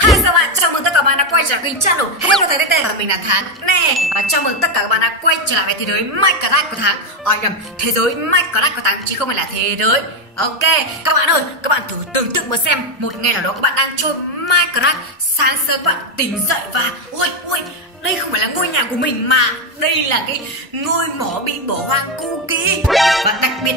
Hi các bạn, chào mừng tất cả các bạn đã quay trở lại kênh channel Hello thầy tên là mình là Thắng Nè, và chào mừng tất cả các bạn đã quay trở lại với thế giới Minecraft của Thắng Ờ nhầm, thế giới Minecraft của Thắng chứ không phải là thế giới. Ok, các bạn ơi, các bạn thử tưởng tượng mà xem Một ngày nào đó các bạn đang chơi Minecraft Sáng sớm các bạn tỉnh dậy và Ôi, ôi, đây không phải là ngôi nhà của mình mà đây là cái ngôi mỏ bị bỏ hoang cũ kỹ. Và đặc biệt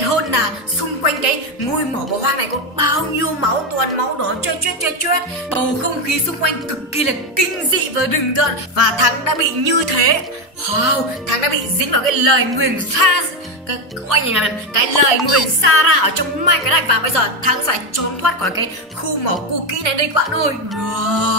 hơn là xung quanh cái ngôi mỏ bỏ hoang này có bao nhiêu máu, toàn máu đỏ choét chết choét chết bầu không khí xung quanh cực kỳ là kinh dị và rừng rợn. Và thắng đã bị như thế. Wow thắng đã bị dính vào cái lời nguyền xa, cái coi nhìn này cái lời nguyền xa ra ở trong mai cái này. Và bây giờ thắng phải trốn thoát khỏi cái khu mỏ cũ kỹ này đây các bạn ơi. Wow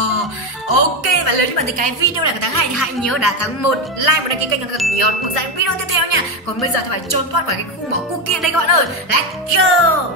ok và nếu như bạn thấy cái video này của tháng 2 thì hãy nhớ đã tháng một like và đăng ký kênh để nhiều một dạng video tiếp theo nha. Còn bây giờ thì phải trốn thoát khỏi cái khu mỏ cookie đây các bạn ơi. Let's go!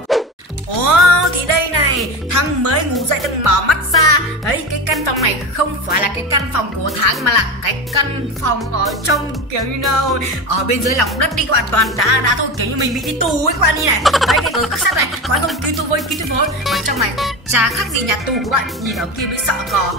Wow, thì đây này, thằng mới ngủ dậy Thắng mở mắt ra. Đấy, cái căn phòng này không phải là cái căn phòng của tháng Mà là cái căn phòng ở trong kiểu như nào Ở bên dưới lòng đất đi các bạn. Toàn đá đá thôi Kiểu như mình bị đi tù ấy các bạn đi này. Đấy, cái cửa sắt này, có không cứu tôi với cứu tôi với. Mà trong này chả khác gì nhà tù của bạn. Nhìn ở kia mới sợ cò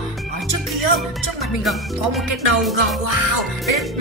trước kia, trước mặt mình gặp có một cái đầu gò Wow, đấy,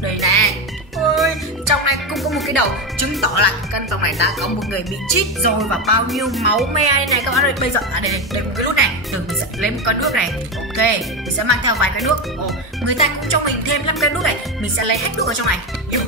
đây này ôi trong này cũng có một cái đầu chứng tỏ là căn phòng này đã có một người bị chít rồi và bao nhiêu máu me này các bạn ơi. Bây giờ à đây đây đây một cái nút này từ mình sẽ lấy một con nước này. Ok mình sẽ mang theo vài cái nước. Ồ người ta cũng cho mình thêm năm cái nước này mình sẽ lấy hết nước ở trong này. Yêu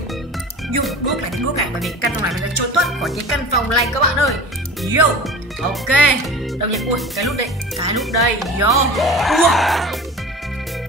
dùng nước này thì nước này bởi vì căn phòng này mình đã trốn thoát khỏi cái căn phòng này các bạn ơi. Yo ok đâu nhỉ ui cái nút đây cái nút đây yo ua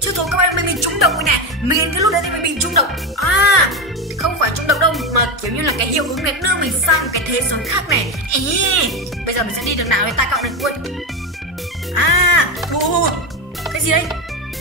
chưa thôi các bạn mình bị trúng độc rồi nè. Mình cái lúc đấy thì mình bị trúng độc. À không phải trúng độc đâu mà kiểu như là cái hiệu ứng này đưa mình sang cái thế giới khác này. Ý bây giờ mình sẽ đi đường nào để ta cộng này quân à ủa, cái gì đây?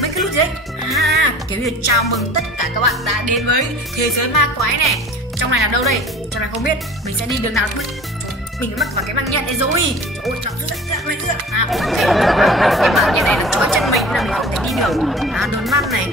Mấy cái nút gì đấy? À kiểu như chào mừng tất cả các bạn đã đến với thế giới ma quái này. Trong này là đâu đây? Trong này không biết. Mình sẽ đi đường nào mình mắc vào cái băng nhận này rồi. Trời ơi nó rất rất mạnh rất à cái băng nhận này nó trói chân mình là mình không thể đi được. À đốn măng này.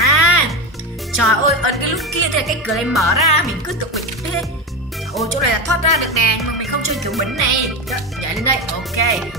À trời ơi, ấn cái lúc kia thì cái cửa này mở ra, mình cứ tự mình thế. Ôi chỗ này là thoát ra được nè, nhưng mà mình không chơi kiểu bấn này. Nhảy lên đây. Ok,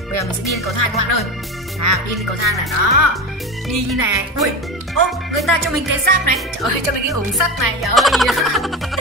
bây giờ mình sẽ đi lên cầu thang các bạn ơi. À đi lên cầu thang là đó. Đi như này. Ui, ô, người ta cho mình cái giáp này. Trời ơi, cho mình cái ủng sắt này. Trời ơi.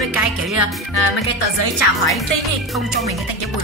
mấy cái kiểu như à, mấy cái tờ giấy chào hỏi linh tinh ấy không cho mình cái thành cái bùi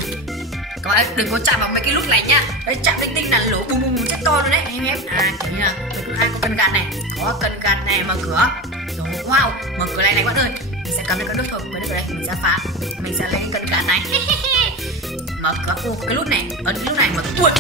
các bạn đừng có chạm vào mấy cái lúc này nhá. Đấy chạm linh tinh là lỗ bùm bùm chết to luôn đấy em em. À kiểu như là ai có cần gạt này có cần gạt này mở cửa. Rồi wow mở cửa này này các bạn ơi. Mình sẽ cầm lấy cái nước thôi với nước đây mình sẽ phá mình sẽ lấy cái cần gạt này. Mở cửa ô cái nút này ấn cái nút này mở cửa.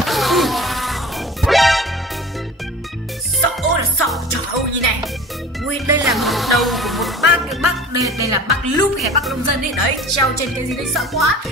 Nguyên đây là một đầu của một bác bác đây đây là bác lúc hay bác nông dân ấy. Đấy treo trên cái gì đấy sợ quá.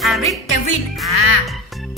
Đây, Kevin. À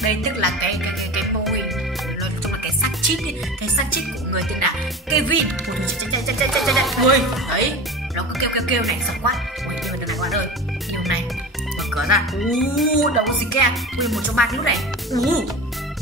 đây tức là cái cái cái cái môi nói chung là cái xác chít ấy. cái xác chít của người tên là Kevin. Ui chạy chạy chạy chạy chạy chạy chạy ui đấy nó cứ kêu kêu kêu này sợ quá. Ui kêu vào này các bạn ơi đi này mở cửa ra. U đâu có gì kia? Ui một trong ba cái lúc này. U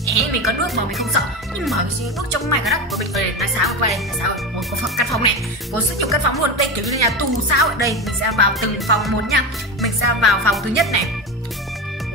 Ê, mình có nước mà mình không sợ. Nhưng mà cái gì nước trong mày cái đất của mình đây nói sao quay đây nói sao của căn phòng này. Có rất nhiều căn phòng luôn. Đây kiểu như nhà tù sao ở đây mình sẽ vào từng phòng một nha mình sẽ vào phòng thứ nhất này.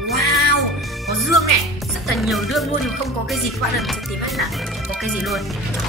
Wow có dương này. Rất là nhiều dương luôn nhưng không có cái gì các bạn ơi mình sẽ tìm hết là, chẳng có cái gì luôn.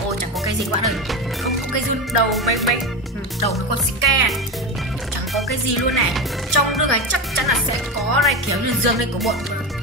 Ôi chẳng có cái gì các bạn ơi không có cái dương. Đầu mấy mấy. Ừ, đầu mấy con ke. chẳng có cái gì luôn này. Trong nước này chắc chắn là sẽ có này kiểu như dương đây của bọn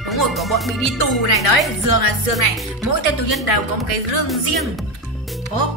đúng rồi của bọn bị đi tù này. Đấy giường là giường này. Mỗi tên tù nhân đều có một cái giường riêng. Ố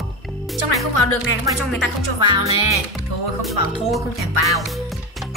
trong này không vào được này mà trong người ta không cho vào nè. Thôi không cho vào. Thôi không thể vào.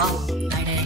Oh, đây đây.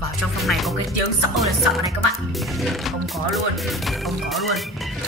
Vào trong phòng này có cái tiếng sợ là sợ này các bạn. Không có luôn không có luôn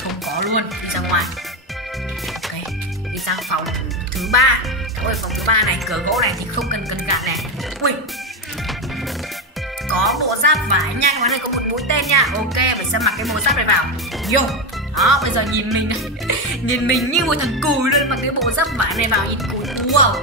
không có luôn. Đi ra ngoài. Ok đi sang phòng thứ ba. Ôi phòng thứ ba này cửa gỗ này thì không cần cần gạt này ui. Có bộ giáp vải nhanh quá này có một mũi tên nha. Ok mình sẽ mặc cái bộ giáp này vào. Vô đó, bây giờ nhìn mình nhìn mình như một thằng cùi luôn, mặc cái bộ giáp vải này vào nhìn cùi wow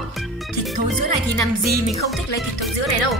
thịt thối giữa này thì làm gì? Mình không thích lấy thịt thối giữa này đâu.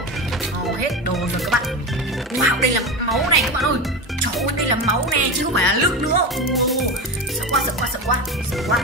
Hầu hết đồ rồi các bạn. Wow, đây là máu này các bạn ơi. Trời ơi, đây là máu nè chứ không phải là nước nữa. Wow sợ quá sợ quá sợ quá sợ quá.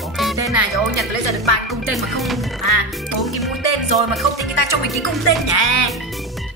Có cung tên này rồi nhận lấy giờ được ba cung tên mà không à bốn cái mũi tên rồi mà không thì người ta cho mình cái cung tên nhỉ?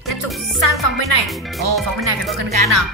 Tiếp tục sang phòng bên này. Ồ, phòng bên này phải có cân gà nào?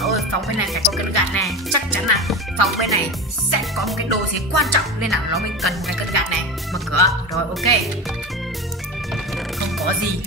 Trời ơi phòng bên này phải có cân gạt nè chắc chắn là phòng bên này sẽ có một cái đồ gì quan trọng nên là nó mình cần cái cân gạt này. Mở cửa. Rồi ok. Không có gì.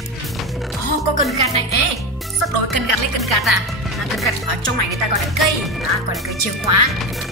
Oh, có cân gạt này. Ê sắp đổi cân gạt lấy cân gạt à? Là cân gạt ở trong này người ta gọi là cây. Đó gọi là cái chìa khóa.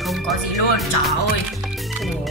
Không có gì luôn. Trời ơi.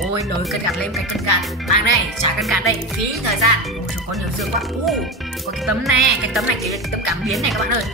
Ôi đổi cân gạt lên cái cân gạt mang này trả cân gạt đây. Phí thời gian. Ôi trời có nhiều dương quá. Uh, có cái tấm này. Cái tấm này cái, cái tấm cảm biến này các bạn ơi.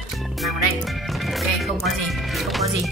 Nào vào đây ok không có gì không có gì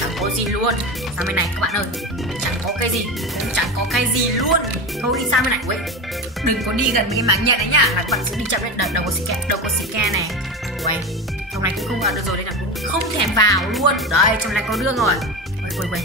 chẳng có gì luôn. Sang bên này các bạn ơi chẳng có cái gì chẳng có cái gì luôn. Thôi đi sang bên này ui đừng có đi gần cái máng nhện đấy nhá. Là các bạn sẽ đi chậm đấy đâu có xì ke đâu có xì ke này. Ui trong này cũng không vào được rồi nên là cũng không thèm vào luôn. Đây trong này có đường rồi. Quay quay quay.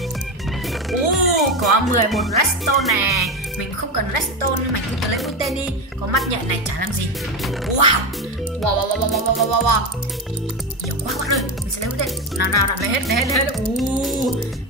Ồ, có 11 redstone nè. Mình không cần redstone nhưng mà cứ lấy mũi tên đi. Có mắt nhện này chả làm gì. Wow Wow wow wow wow wow wow wow quá bạn ơi Mình sẽ lấy hết tên Nào nào nào lấy hết lấy hết lấy hết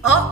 Ồ Ơ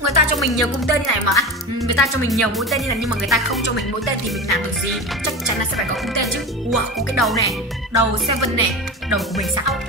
Người ta cho mình nhiều cung tên như này mà. Ừ, người ta cho mình nhiều mũi tên như này nhưng mà người ta không cho mình mũi tên thì mình làm được gì? Chắc chắn là sẽ phải có cung tên chứ. Wow có cái đầu này, Đầu Seven này, Đầu của mình sao?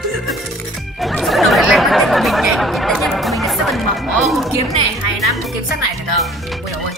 Đầu này là cái tên của mình nhỉ Tất nhiên của mình là Seven mà. Ồ có kiếm này, Hay lắm, có kiếm sắt này thật Ôi ôi,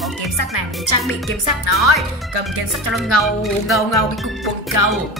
có kiếm sắt này, mình trang bị kiếm sắt nói. Cầm kiếm sắt cho nó ngầu ngầu ngầu cái cục bột cầu.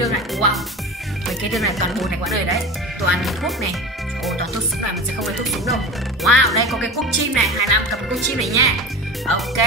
Đường này. Wow. Mấy cái đường này toàn bùn này quá đời đấy. Toàn thuốc này. Ồ toàn thuốc súng này mình sẽ không lấy thuốc súng đâu. Wow đây có cái cuốc chim này. Hai năm cầm cuốc chim này nha. Ok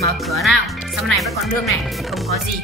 mở cửa nào. Sau này vẫn còn đường này. Không có gì.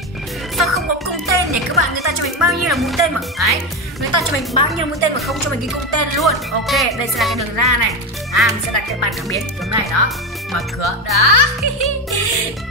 Sao không có cung tên nhỉ? Các bạn người ta cho mình bao nhiêu là mũi tên mà? Ấy người ta cho mình bao nhiêu mũi tên mà không cho mình cái cung tên luôn? Ok đây sẽ là cái đường ra này. À mình sẽ đặt cái bàn cảm biến đúng này đó. Mở cửa. Đó.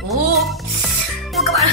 Ô ôi các bạn.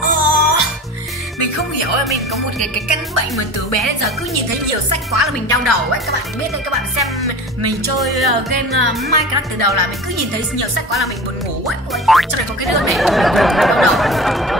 Oh, mình không hiểu là mình có một cái cái căn bệnh mà từ bé đến giờ cứ nhìn thấy nhiều sách quá là mình đau đầu ấy. Các bạn biết đấy các bạn xem mình chơi uh, game uh, Minecraft từ đầu là mình cứ nhìn thấy nhiều sách quá là mình buồn ngủ ấy. Ôi trong này có cái đường này. Đau đầu.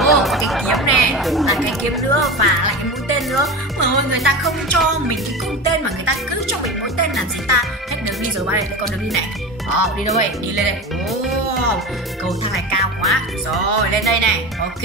Ô oh, cái kiếm nè. Là cái kiếm nữa và lại cái mũi tên nữa. Mà ôi người ta không cho mình cái cung tên mà người ta cứ cho mình mũi tên làm gì ta? Hết đường đi rồi ba đây con đường đi này. Ờ, đi đâu vậy? Đi lên đây. Ồ, cầu thang này cao quá. Rồi, lên đây này. Ok.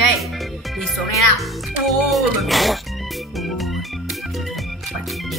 Đi xuống đây nào. Ồ, mình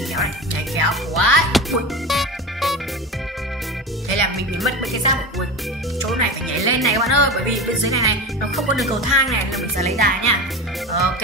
kéo này, chạy kéo quá. Ui. Đây là mình bị mất mấy cái giáp của cuối chỗ này phải nhảy lên này các bạn ơi bởi vì bên dưới này này nó không có đường cầu thang này nên mình sẽ lấy đá nha ok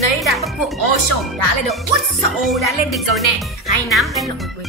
lấy đá bắt buộc ôi sổ đã lên được út sổ đã lên được rồi nè hay lắm lên được ui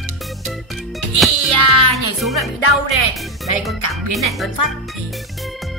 Ia, nhảy xuống lại bị đau nè. Đây con cảm biến này ấn phát thì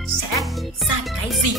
sẽ ra cái gì?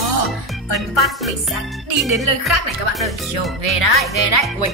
Oh, ấn phát mình sẽ đi đến nơi khác này các bạn ơi. Yo, ghê đấy ghê đấy. Ui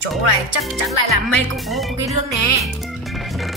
chỗ này chắc chắn lại là mê cũng có cái đường nè.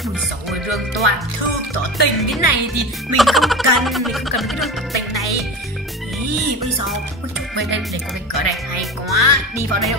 Ui dồi đường toàn thư tỏ tình cái này thì mình không cần Mình không cần cái đường tỏ tình này. Ý, bây giờ bên đây để có cái cửa này hay quá. Đi vào đây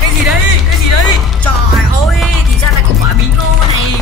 Cái gì đấy, cái gì đấy? Trời ơi, thì ra là có quả bí ngô này.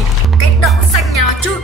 Cái đậu xanh nhà nó chứ?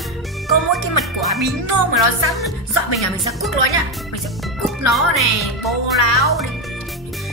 Có mỗi cái mặt quả bí ngô mà nó sẵn. Dọn mình à, mình sẽ cút nó nhá. Mình sẽ cút nó này, bô láo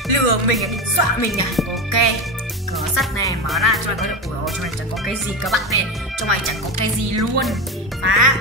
Lừa mình à, định dọa mình à. Ok cửa sắt này mở ra cho mày có được. Ủi ôi trong này chẳng có cái gì các bạn này trong này chẳng có cái gì luôn. Phá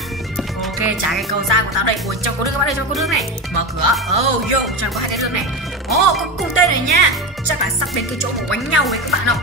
ok trả cái cầu ra của tao đây ui trong có nước các bạn đây trong có nước này mở cửa oh yo trong có hai cái đường này oh, có cung tên này nha chắc là sắp đến cái chỗ của quánh nhau với các bạn không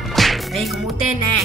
đây có mũi tên nè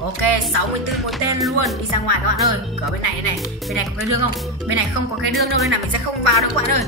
ok 64 mũi tên luôn đi ra ngoài các bạn ơi cửa bên này này bên này có cái đường không bên này không có cái đường đâu nên là mình sẽ không vào đâu các bạn ơi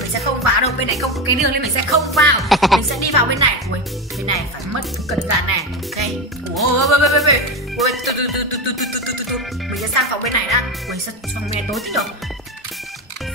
mình sẽ không vào đâu bên này không có cái đường nên mình sẽ không vào mình sẽ đi vào bên này ui bên này phải mất cẩn thận này ok ui ui ui ui ui từ mình sẽ sang phòng bên này đã. Ui sao phòng này tối tích rồi.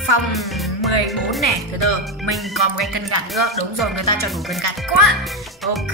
Phòng 14 nè, từ từ mình còn một cái cân gạt nữa. Đúng rồi người ta cho đủ cân gạt quá. Ok.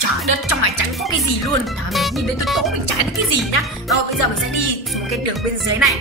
Trời đất trong này chẳng có cái gì luôn. Thả mình nhìn thấy tôi tố mình chán cái gì nhá. Rồi bây giờ mình sẽ đi xuống cái đường bên dưới này.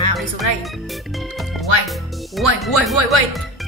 Nào đi xuống đây. Ui ui ui ui ui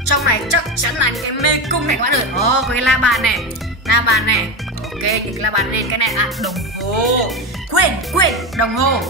trong này chắc chắn là những cái mê cung này các bạn ơi oh, có cái la bàn này. La bàn này. Ok những cái la bàn lên cái này. À đồng hồ. Quên quên đồng hồ.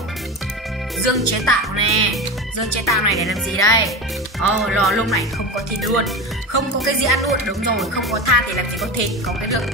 Dương chế tạo nè. Dương chế tạo này để làm gì đây? Ồ oh, lò lúc này không có thịt luôn. Không có cái gì ăn luôn. Đúng rồi không có than thì làm gì có thịt có cái lượng.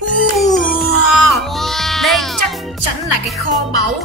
Wow. đây chắc chắn là cái kho báu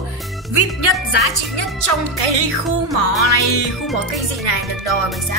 vip nhất giá trị nhất trong cái khu mỏ này. Khu mỏ cái gì này? Được rồi mình sẽ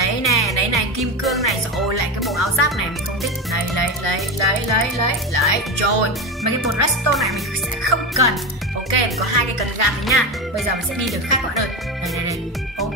lấy nè lấy này kim cương này rồi lại cái bộ áo giáp này mình không thích. Lấy lấy lấy lấy lấy lấy lấy. Rồi, mấy cái bộ resto này mình sẽ không cần. Ok, mình có hai cái cần gạt nha. Bây giờ mình sẽ đi được khách bạn ơi. Này này này. Ô.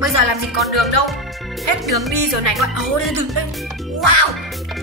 Bây giờ làm gì còn đường đâu. Hết đường đi rồi này các bạn. Ô, đây đây wow.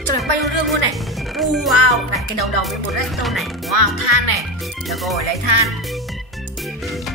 Trời bay đường luôn này. Wow. Lại cái đầu đầu với bộ resto này. Wow, than này. Được rồi, lấy than.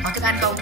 Có thức ăn không?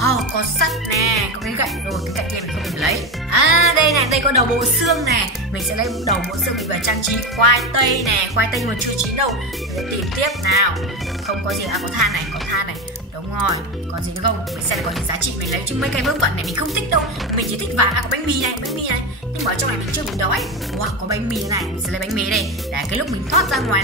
Oh, có sắt nè có cái gậy rồi cái gậy kia mình không được lấy à đây này đây có đầu bộ xương nè mình sẽ lấy đầu bộ xương mình về trang trí khoai tây nè. Khoai tây mà chưa chín đâu. Để tìm tiếp nào không có gì à có than này có than này. Đúng rồi còn gì nữa không? Mình xem là có gì giá trị mình lấy chứ mấy cái vớ vẩn này mình không thích đâu. Mình chỉ thích vàng à, có bánh mì này bánh mì này. Nhưng mà ở trong này mình chưa bị đói wow có bánh mì này mình sẽ lấy bánh mì đây. Để cái lúc mình thoát ra ngoài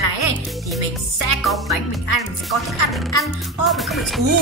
này ấy, thì mình sẽ có bánh mình ăn mình sẽ có thức ăn mình ăn. Ô oh, mình không bị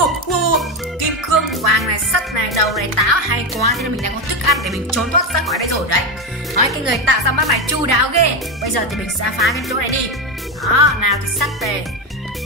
uh, uh, kim cương vàng này sắt này đầu này táo hay quá. Thế nên mình đang có thức ăn để mình trốn thoát ra khỏi đây rồi đấy. Nói cái người tạo ra mắt bài chu đáo ghê. Bây giờ thì mình sẽ phá cái chỗ này đi. Đó nào thì sắt về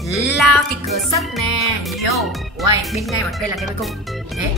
lao thì cửa sắt nè yo uầy bên ngay mặt đây là cái mấy cung, đấy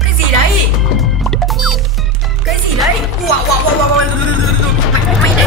cái gì đấy cái gì đấy wow wow wow wow mày mày đấy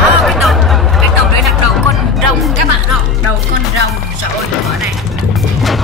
à, cái đầu cái đầu đấy là đầu con rồng các bạn ạ đầu con rồng trời ơi cửa này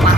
wow.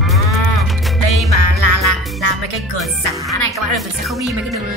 à, đây mà là là là mấy cái cửa giả này các bạn ơi mình sẽ không đi mấy cái đường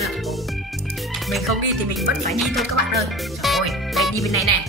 không đi thì mình vẫn phải đi thôi các bạn ơi. Trời ơi, đây, đi bên này nè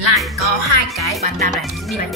lại có hai cái bàn đạp này, đi này.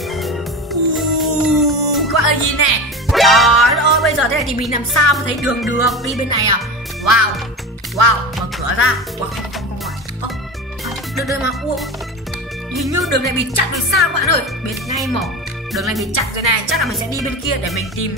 Các bạn ơi, nhìn nè trời ơi, bây giờ thế này thì mình làm sao mà thấy đường được? Đi bên này à? Wow wow, mở cửa ra. Wow, không không không à, đường đây mà wow. hình như đường này bị chặn rồi sao các bạn ơi. Biết ngay mỏ. Đường này bị chặn rồi này. Chắc là mình sẽ đi bên kia để mình tìm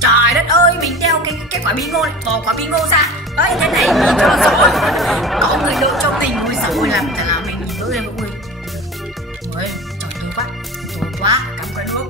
trời đất ơi mình đeo cái cái quả bí ngô này bỏ quả bí ngô ra. Đấy thế này nhìn cho rõ có người đợi cho mình sao ôi làm thật là mình nhìn đỡ lên ui ôi trời tối quá tối quá cắm cái nước.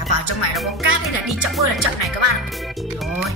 À, vào trong này nó có cát nên là đi chậm hơn là chậm này các bạn. Rồi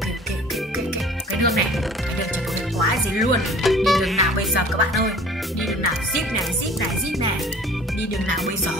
cái cái cái cái cái, cái đường này cái đường trời tối quá gì luôn. Đi đường nào bây giờ các bạn ơi? Đi đường nào? Zip này zip này zip này. Đi đường nào bây giờ?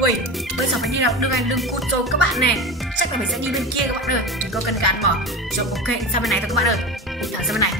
Ui bây giờ phải đi đâu đường này đường cụt rồi các bạn này. Chắc là mình sẽ đi bên kia các bạn ơi. Chúng có cần gắn bỏ. Rồi ok sang bên này thôi các bạn ơi. Đi thẳng sang bên này.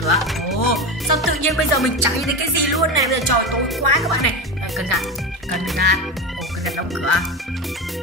Cửa. Ồ sao tự nhiên bây giờ mình chẳng nhìn thấy cái gì luôn này? Bây giờ trời tối quá các bạn này. Đây, cần gạt cần gạt ồ cần gạt đóng cửa.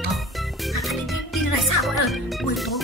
Ồ à, đi, đi, đi này sao các bạn ơi? Ui tối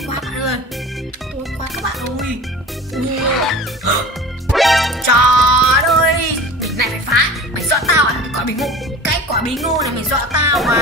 bí ngô này mày dọa tao mà.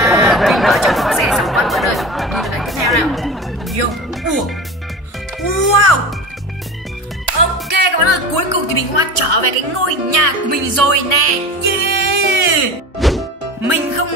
Mình nói cho nó rẻ sống quá bạn đời đi tiếp theo nào. Vô ủa. Wow. Ok, các bạn ơi, cuối cùng thì mình cũng đã trở về cái ngôi nhà của mình rồi nè. Yeah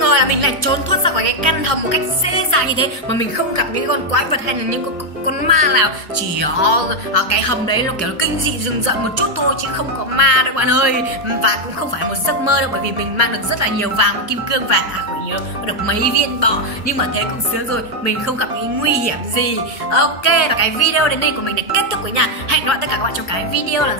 không ngờ là mình lại trốn thoát ra khỏi cái căn hầm một cách dễ dàng như thế mà mình không gặp những con quái vật hay là những con, con ma nào. Chỉ ở, ở cái hầm đấy nó kiểu kinh dị rừng rậm một chút thôi chứ không có ma đâu bạn ơi. Và cũng không phải một giấc mơ đâu bởi vì mình mang được rất là nhiều vàng kim cương vàng à nhớ được mấy viên bò nhưng mà thế cũng sướng rồi mình không gặp cái nguy hiểm gì. Ok và cái video đến đây của mình đã kết thúc rồi nha. Hẹn gặp lại tất cả các bạn trong cái video lần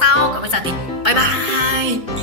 sau. Còn bây giờ thì bye bye.